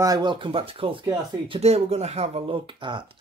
Hi, welcome back to Kolsky RC. Today we're going to have a look at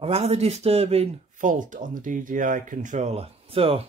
a rather disturbing fault on the DJI controller. So,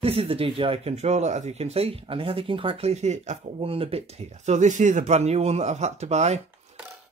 this is the DJI controller as you can see, and as you can quite clearly see, I've got one and a bit here. So this is a brand new one that I've had to buy.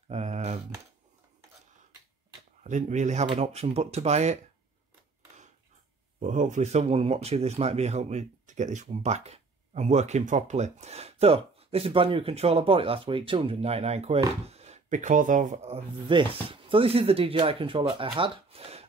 Um, I didn't really have an option but to buy it. But hopefully someone watching this might be help me to get this one back and working properly. So, this is brand new controller. Bought it last week, 299 quid, because of this. So this is the DJI controller I had.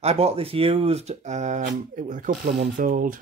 I bought this used. Um, it was a couple of months old,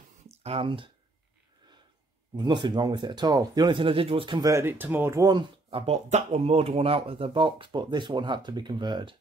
and there was nothing wrong with it at all. The only thing I did was convert it to mode 1. I bought that one mode 1 out of the box, but this one had to be converted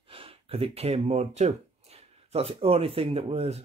because it came mode 2. So that's the only thing that was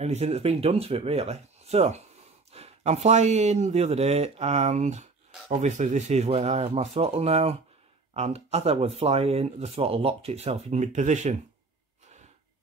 anything that's been done to it really. So I'm flying the other day and Obviously this is where I have my throttle now and as I was flying the throttle locked itself in mid position.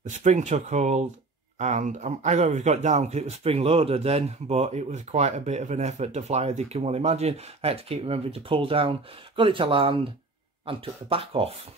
The spring took hold and um, I always got down because it was spring loaded then but it was quite a bit of an effort to fly as you can well imagine. I had to keep remembering to pull down, got it to land and took the back off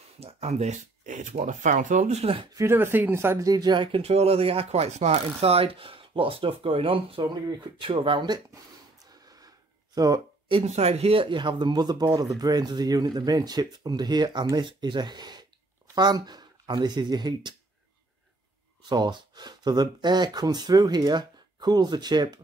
and this is what I found. So I'm just gonna, if you've never seen inside the DJI controller they are quite smart inside, a lot of stuff going on so I'm to give you a quick tour around it. So Inside here you have the motherboard or the brains of the unit, the main chips under here and this is a fan and this is your heat source. So the air comes through here, cools the chip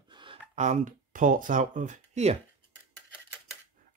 and ports out of here.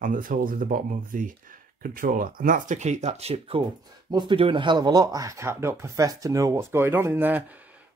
And there's holes in the bottom of the controller and that's to keep that chip cool. Must be doing a hell of a lot. I can't not profess to know what's going on in there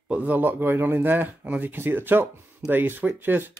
but there's a lot going on in there and as you can see at the top there are your switches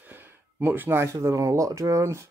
much nicer than on a lot of drones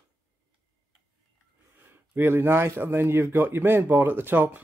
really nice and then you've got your main board at the top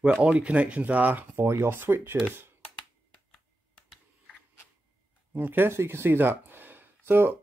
where all your connections are for your switches. Okay so you can see that. So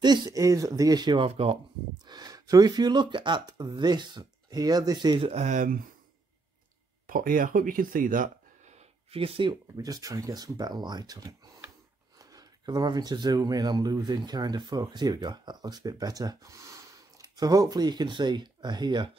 this is the issue I've got. So if you look at this here this is um pot here. I hope you can see that. If you can see let me just try and get some better light on it. Because I'm having to zoom in I'm losing kind of focus. Here we go. That looks a bit better so hopefully you can see uh, here.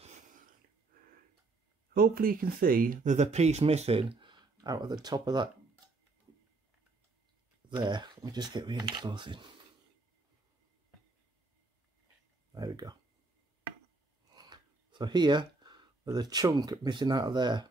Hopefully you can see there's a piece missing out of the top of that there. Let me just get really close in. There we go. So here, there's a chunk missing out of there.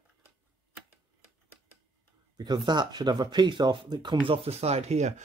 Because that should have a piece off that comes off the side here,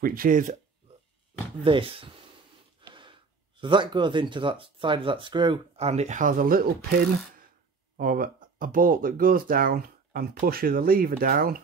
which is this. So that goes into that side of that screw and it has a little pin or a bolt that goes down and pushes the lever down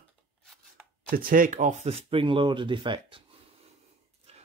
to take off the spring loaded effect.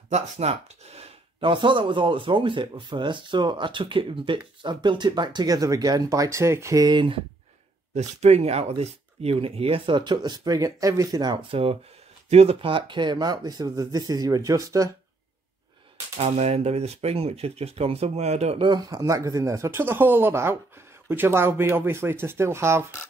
That snapped. Now I thought that was all that's wrong with it at first, so I took it in bits, I built it back together again by taking the spring out of this unit here. So I took the spring and everything out. So the other part came out. This is this is your adjuster and then there is a spring which has just gone somewhere I don't know and that goes in there. So I took the whole lot out which allowed me obviously to still have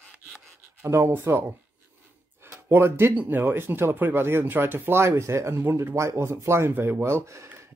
a normal throttle. What I didn't notice until I put it back together and tried to fly with it and wondered why it wasn't flying very well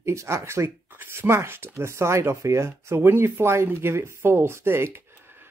it's actually smashed the side off here. So when you fly and you give it full stick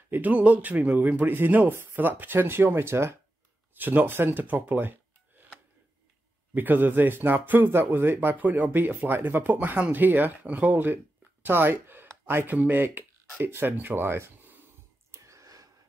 it doesn't look to be moving but it's enough for that potentiometer to not centre properly because of this. Now, I've proved that with it by putting it on Betaflight. And if I put my hand here and hold it tight, I can make it centralise.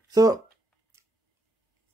So,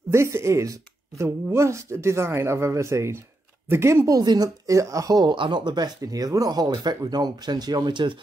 this is the worst design I've ever seen. The gimbals in a whole are not the best in here. We're not Hall effect with normal potentiometers.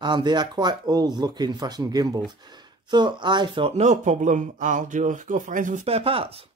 And they are quite old looking fashion gimbals. So I thought, no problem, I'll just go find some spare parts.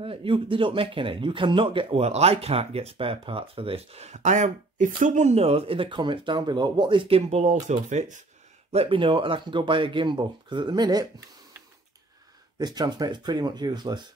Uh, you they don't make any. You cannot get well. I can't get spare parts for this. I have. If someone knows in the comments down below what this gimbal also fits, let me know and I can go buy a gimbal. Because at the minute, this transmitter is pretty much useless.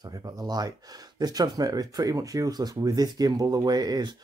Sorry about the light. This transmitter is pretty much useless with this gimbal the way it is.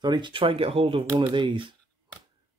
So I need to try and get hold of one of these.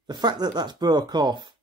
The fact that that's broke off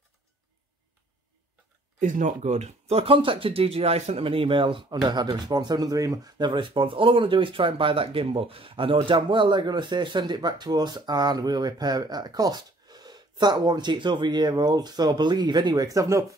is not good. So I contacted DJI, sent them an email, I've never had a response, another email, never response. All I want to do is try and buy that gimbal. I know damn well they're going to say send it back to us and we'll repair it at a cost. that warranty, it's over a year old, so I believe anyway, because I've no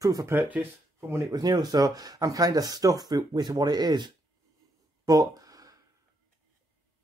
proof of purchase from when it was new, so I'm kind of stuffed with what it is. But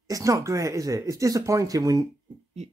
it's not great, is it? It's disappointing when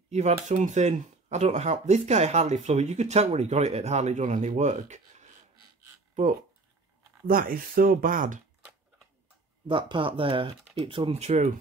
you've had something, I don't know how, this guy hardly flew it. You could tell when he got it, it hardly done any work. But that is so bad. That part there, it's untrue.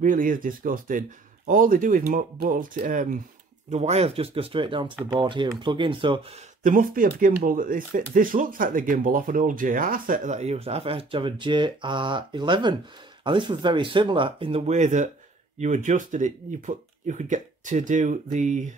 Really is disgusting. All they do is bolt, um, the wires just go straight down to the board here and plug in. So there must be a gimbal that this fit. This looks like the gimbal off an old JR set that I used to have. I have a JR11. And this was very similar in the way that you adjusted it. You put you could get to do the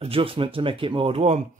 adjustment to make it mode one.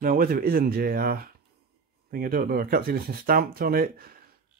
Now whether it is in JR thing, I don't know. I can't see anything stamped on it.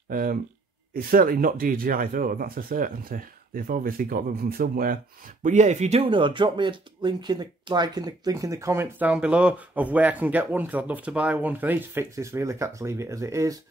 Um, it's certainly not DJI though, and that's a certainty. They've obviously got them from somewhere. But yeah, if you do know, drop me a link in the like in the link in the comments down below of where I can get one because I'd love to buy one. I need to fix this really. Can't just leave it as it is.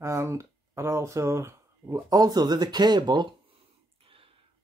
And I'd also also the, cable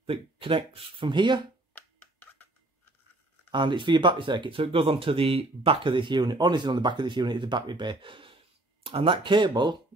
that connects from here. And it's for your battery circuit so it goes onto the back of this unit honestly on the back of this unit is a battery bay. And that cable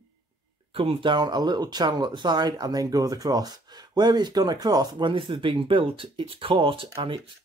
comes down a little channel at the side and then goes across. Where it's gone across when this is being built it's caught and it's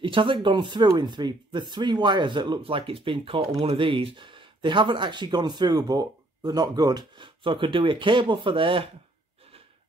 it hasn't gone through in three the three wires that looks like it's been caught on one of these they haven't actually gone through but they're not good. So I could do a cable for there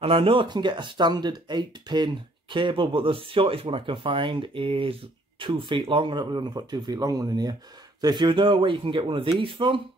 and I know I can get a standard 8 pin cable but the shortest one I can find is 2 feet long. I don't want to put 2 feet long one in here. So if you know where you can get one of these from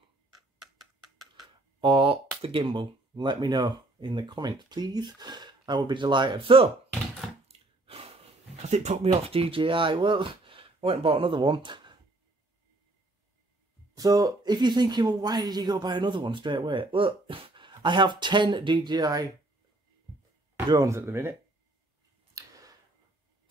or the gimbal let me know in the comments please. I would be delighted. So has it put me off DJI? Well I went and bought another one. So if you're thinking, well, why did you go buy another one straight away? Well, I have 10 DJI drones at the minute.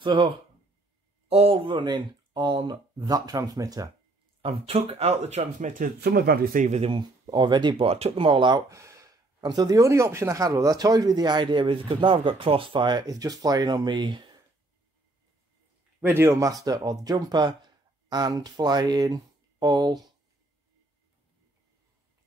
So, all running on that transmitter. I've took out the transmitter, some of my receivers in already, but I took them all out. And so the only option I had was, I toyed with the idea is, because now I've got Crossfire, is just flying on me Radio Master or the Jumper and flying all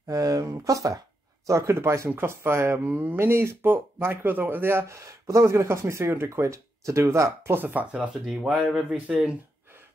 um, Crossfire. So I could have buy some Crossfire minis, but micros or whatever they are. But that was going to cost me 300 quid to do that. Plus the fact I'd have to dewire everything,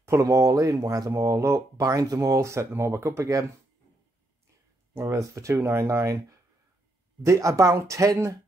put them all in, wire them all up, bind them all, set them all back up again. Whereas for 299, the, I bound 10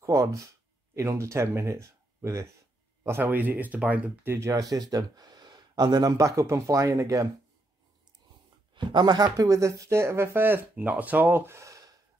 quads in under 10 minutes with this. That's how easy it is to bind the DJI system. And then I'm back up and flying again. Am I happy with the state of affairs? Not at all.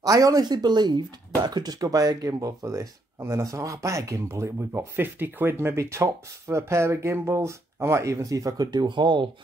I honestly believed that I could just go buy a gimbal for this. And then I thought, oh, I'll buy a gimbal. Be about 50 quid, maybe tops for a pair of gimbals. I might even see if I could do Hall,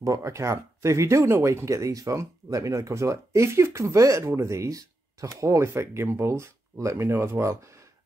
but I can't. So if you do know where you can get these from, let me know in the comments. If you've converted one of these to Hall Effect gimbals, let me know as well.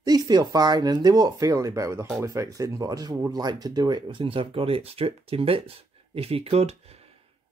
These feel fine and they won't feel any better with the Hall Effects in, but I just would like to do it since I've got it stripped in bits. If you could,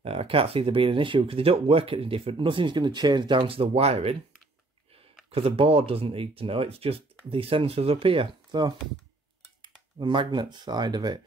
uh, I can't see there being an issue because they don't work any different. Nothing's going to change down to the wiring because the board doesn't need to know it's just the sensors up here so the magnet side of it.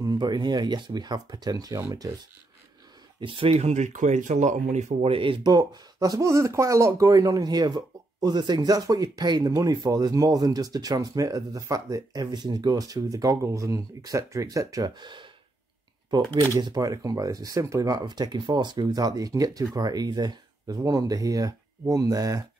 Mm, but in here yes we have potentiometers. It's 300 quid it's a lot of money for what it is but I suppose there's quite a lot going on in here of other things. That's what you're paying the money for. There's more than just the transmitter the fact that everything goes through the goggles and etc etc but really disappointed to come by this. It's simply a matter of taking four screws out that you can get to quite easy. There's one under here one there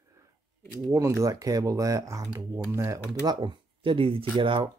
one under that cable there and one there under that one. Dead easy to get out,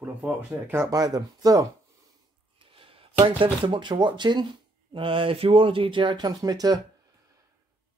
but unfortunately I can't buy them. So, thanks ever so much for watching. Uh, if you want a DJI transmitter,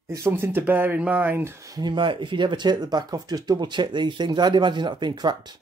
it's something to bear in mind. You might, if you ever take the back off, just double check these things. I'd imagine that's been cracked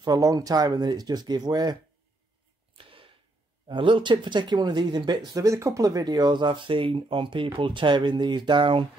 for a long time and then it's just give way. A little tip for taking one of these in bits. There's a couple of videos I've seen on people tearing these down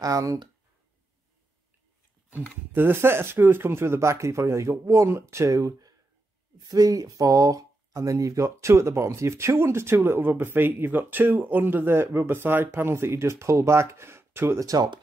and a set of screws come through the back you probably know you've got one two three four and then you've got two at the bottom so you've two under two little rubber feet you've got two under the rubber side panels that you just pull back two at the top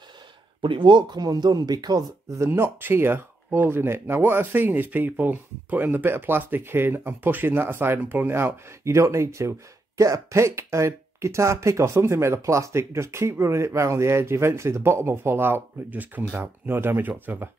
but it won't come undone because there's a notch here holding it. Now what I've seen is people putting the bit of plastic in and pushing that aside and pulling it out. You don't need to. Get a pick, a guitar pick or something made of plastic, just keep running it around the edge. Eventually the bottom will fall out, it just comes out. No damage whatsoever.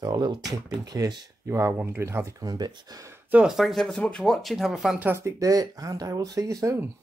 So a little tip in case you are wondering how they come in bits. So thanks ever so much for watching. Have a fantastic day and I will see you soon.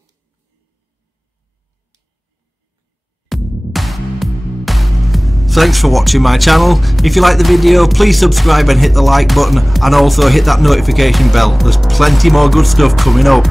Thanks for watching my channel. If you like the video, please subscribe and hit the like button and also hit that notification bell. There's plenty more good stuff coming up.